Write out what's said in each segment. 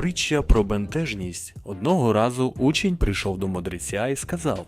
Притча про бентежність. Одного разу учень прийшов до мудреця і сказав: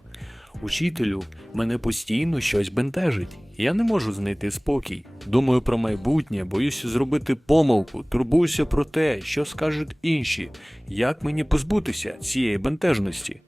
Учителю, мене постійно щось бентежить. Я не можу знайти спокій. Думаю про майбутнє, боюся зробити помилку, турбуюся про те, що скажуть інші. Як мені позбутися цієї бентежності?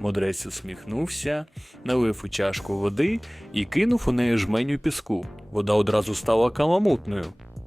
Мудрець усміхнувся, налив у чашку води і кинув у неї жменю піску. Вода одразу стала каламутною.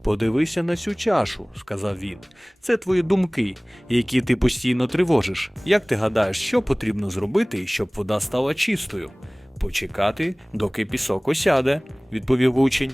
Подивися на цю чашу, сказав він. Це твої думки, які ти постійно тривожиш. Як ти гадаєш, що потрібно зробити, щоб вода стала чистою? Почекати, доки пісок осяде, відповів учень.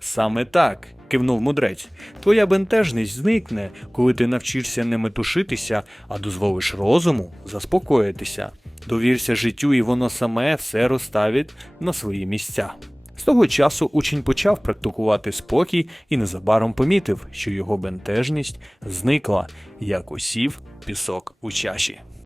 Саме так, кивнув мудрець. Твоя бентежність зникне, коли ти навчишся не метушитися, а дозволиш розуму заспокоїтися. Довірся життю, і воно саме все розставить на свої місця. З того часу учень почав практикувати спокій і незабаром помітив, що його бентежність зникла, як усів пісок у чаші.